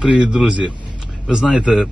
Привіт, друзі. Ви знаєте,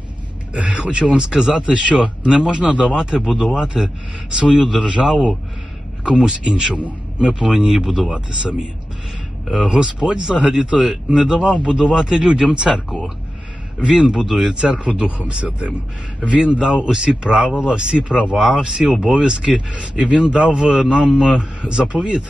хочу вам сказати, що не можна давати будувати свою державу комусь іншому. Ми повинні її будувати самі. Е, Господь взагалі-то не давав будувати людям церкву. Він будує церкву Духом Святим. Він дав усі правила, всі права, всі обов'язки, і він дав е, нам е, заповіт,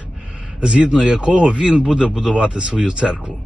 згідно якого він буде будувати свою церкву.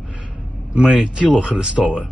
Ми тіло Христове.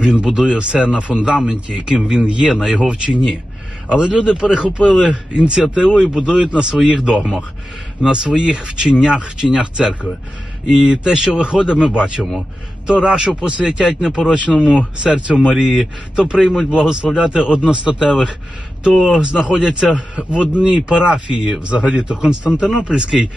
Він будує все на фундаменті, яким він є, на його вчині. Але люди перехопили ініціативу і будують на своїх догмах, на своїх вченнях, вченнях церкви. І те, що виходить, ми бачимо. То рашу посвятять непорочному серцю Марії, то приймуть благословляти одностатевих, то знаходяться в одній парафії, взагалі то Константинопольській,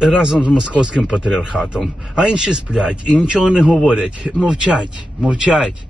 разом з московським патріархатом, а інші сплять і нічого не говорять, мовчать, мовчать,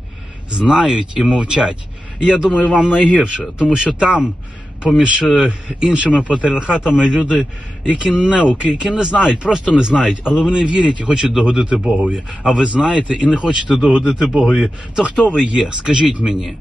знають і мовчать. І я думаю, вам найгірше, тому що там, поміж е, іншими патріархатами, люди, які неуки, які не знають, просто не знають, але вони вірять і хочуть догодити Богові. А ви знаєте і не хочете догодити Богові, то хто ви є? Скажіть мені.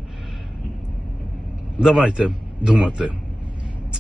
Давайте думати.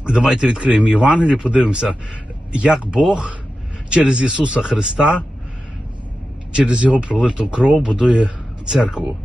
Давайте відкриємо Євангеліє, подивимося, як Бог через Ісуса Христа, через Його пролиту кров будує церкву,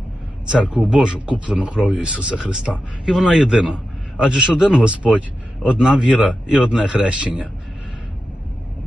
церкву Божу, куплену кров'ю Ісуса Христа. І вона єдина. Адже ж один Господь, одна віра і одне хрещення.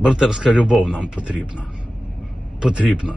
Братерська любов нам потрібна. Потрібна.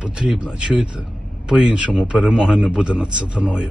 Потрібна. Чуєте? По-іншому перемоги не буде над сатаною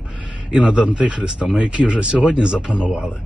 і над антихристами, які вже сьогодні запанували.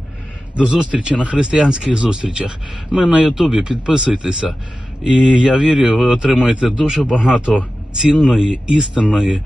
До зустрічі на християнських зустрічах. Ми на Ютубі підписуйтеся. І я вірю, ви отримаєте дуже багато цінної, істинної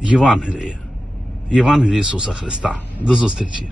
Євангелії. Євангелії Ісуса Христа. До зустрічі.